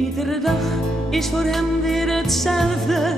Iedere dag is voor hem weer hetzelfde.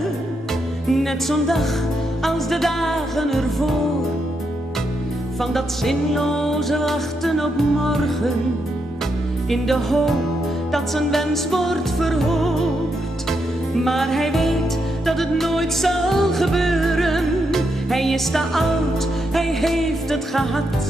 Net zo'n dag als de dagen ervoor. Van dat zinloze wachten op morgen. In de hoop dat zijn wens wordt verhoord. Maar hij weet dat het nooit zal gebeuren. Hij is te oud, hij heeft het gehad.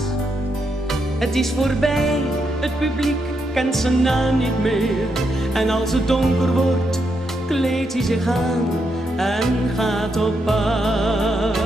Het is voorbij, het publiek kent zijn naam niet meer. En als het donker wordt, kleedt hij zich aan en gaat op pad.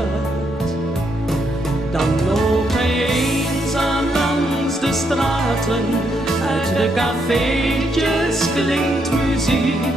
Dan loopt hij eenzaam langs de straten. Uit de cafeetjes klinkt muziek.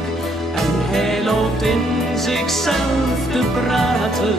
En hij loopt in zichzelf te praten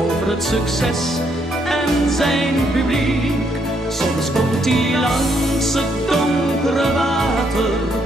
over het succes en zijn publiek. Soms komt hij langs het donkere water.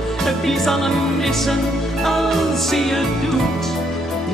Wie zal hem missen als hij het doet?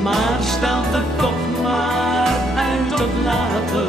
Maar stelt het toch maar uit tot later.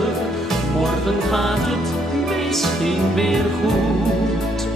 Morgen gaat het misschien weer goed.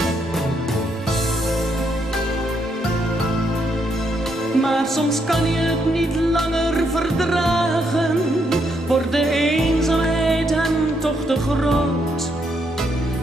Maar soms kan je het niet langer verdragen. Wordt de eenzaamheid hem toch te groot.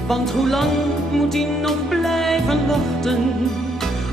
Want hoe lang moet hij nog blijven wachten?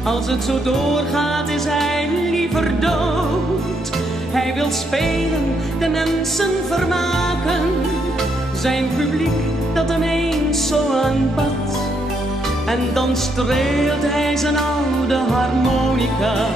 Als het zo doorgaat is hij liever dood. Hij wil spelen, de mensen vermaken. Zijn publiek dat hem eens zo aanpakt. En dan streelt hij zijn oude harmonica.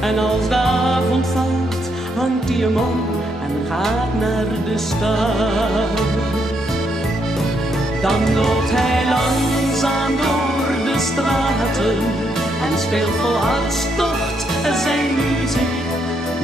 En als de avond valt, hangt hij hem om en gaat naar de stad. Dan loopt hij langzaam door de straten en speelt vol hartstocht zijn muziek.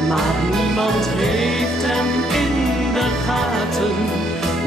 Maar niemand heeft hem in de gaten,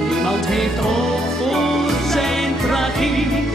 niemand heeft oog voor zijn tragiek.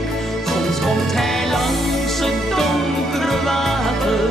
Soms komt hij langs het donkere water,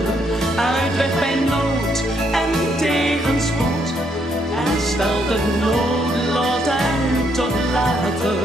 uitweg bij nood en tegenspoed. En stelt het noodlot uit tot later,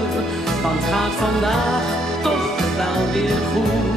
want gaat vandaag toch wel weer goed.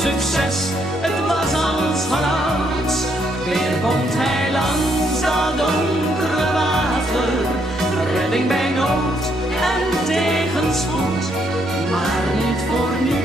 Succes, het was als vanouds. Weer komt hij langs dat donkere water, redding bij nood en tegenspoed. Maar niet voor nu,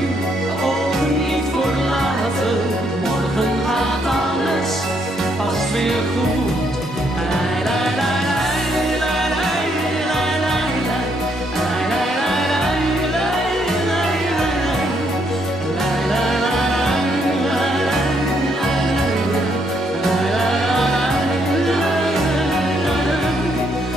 ook niet voor later, morgen gaat alles pas weer goed.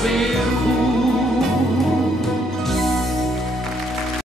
ser o